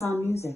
on music.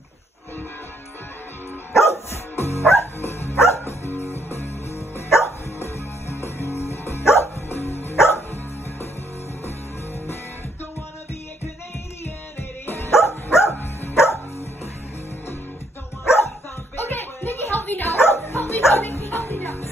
Okay. Nikki, help me now. Help me now, Nikki, help me now.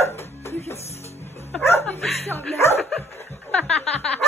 Yes.